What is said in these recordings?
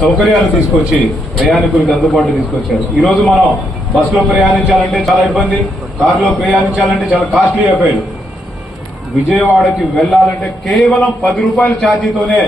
సౌకర్యాలు తీసుకొచ్చి ప్రయాణికులకు అందుబాటులో తీసుకొచ్చారు. ఈ రోజు మనం బస్సులో ప్రయాణించాలంటే చాలా ఇబ్బంది కారులో ప్రయాణించాలంటే చాలా కాస్ట్లీ అయిపోయాడు విజయవాడకి వెళ్ళాలంటే కేవలం పది రూపాయల ఛార్జీతోనే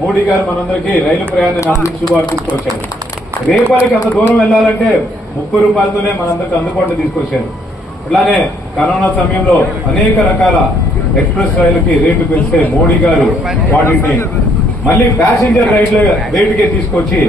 మోడీ గారు మనందరికీ రైలు ప్రయాణాన్ని అందుబాటు తీసుకొచ్చారు. రేపటికి అంత దూరం వెళ్ళాలంటే ముప్పై రూపాయలతోనే మనందరికి అందుబాటులో తీసుకొచ్చారు. ఇట్లానే కరోనా సమయంలో అనేక రకాల ఎక్స్ప్రెస్ రైలుకి రేటు పెంచితే మోడీ గారు వాటిని మళ్ళీ ప్యాసింజర్ రైడ్లు రేటుకే తీసుకొచ్చి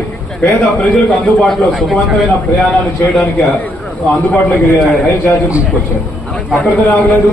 పేద ప్రజలకు అందుబాటులో సుఖవంతమైన ప్రయాణాలు చేయడానికి అందుబాటులోకి రైలు ఛార్జీలు తీసుకొచ్చారు. అక్కడ ఆగలేదు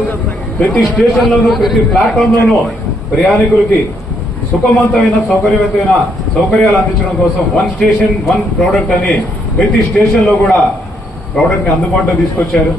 ప్రతి స్టేషన్ లోనూ ప్రతి ప్లాట్ఫామ్ లోనూ ప్రయాణికులకి సుఖవంతమైన సౌకర్యవంతమైన సౌకర్యాలు అందించడం కోసం వన్ స్టేషన్ వన్ ప్రోడక్ట్ అని ప్రతి స్టేషన్లో కూడా ప్రోడక్ట్ని అందుబాటులో తీసుకొచ్చారు.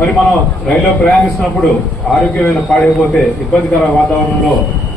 మరి మనం రైల్లో ప్రయాణిస్తున్నప్పుడు ఆరోగ్యమైన పాడైపోతే ఇబ్బందికర వాతావరణంలో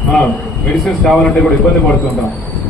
మనం మెడిసిన్స్ కావాలంటే కూడా ఇబ్బంది పడుతుంటాం.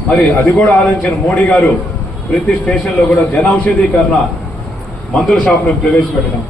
మరి అది కూడా ఆలోచించిన మోడీ గారు. ప్రతి స్టేషన్లో కూడా జన ఔషధీకరణ మందుల షాప్ను ప్రవేశపెట్టడం.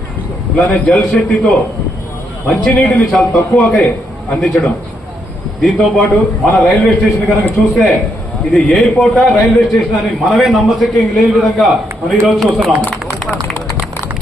ఇలానే జల్ శక్తితో మంచినీటిని చాలా తక్కువకే అందించడం. దీంతో పాటు మన రైల్వే స్టేషన్ కనుక చూస్తే ఇది ఎయిర్పోర్టా రైల్వే స్టేషన్ అని మనమే నమ్మశక్యం లేని విధంగా మనం ఈరోజు చూస్తున్నాం.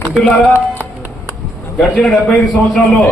మిత్రులారా గడిచిన డెబ్బై ఐదు సంవత్సరాల్లో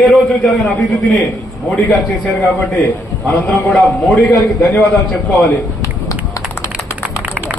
ఏ రోజు జరిగిన అభివృద్ధిని మోడీ గారు చేశారు కాబట్టి మనందరం కూడా మోడీ గారికి ధన్యవాదాలు చెప్పుకోవాలి.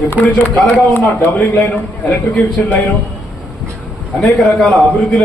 ఎప్పటి నుంచో కలగా ఉన్న డబులింగ్ లైను ఎలక్ట్రిఫికేషన్ లైను అనేక రకాల అభివృద్ధి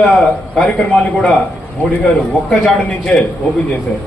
కార్యక్రమాన్ని కూడా మోడీ గారు ఒక్క చాటు నుంచే ఓపెన్ చేశారు.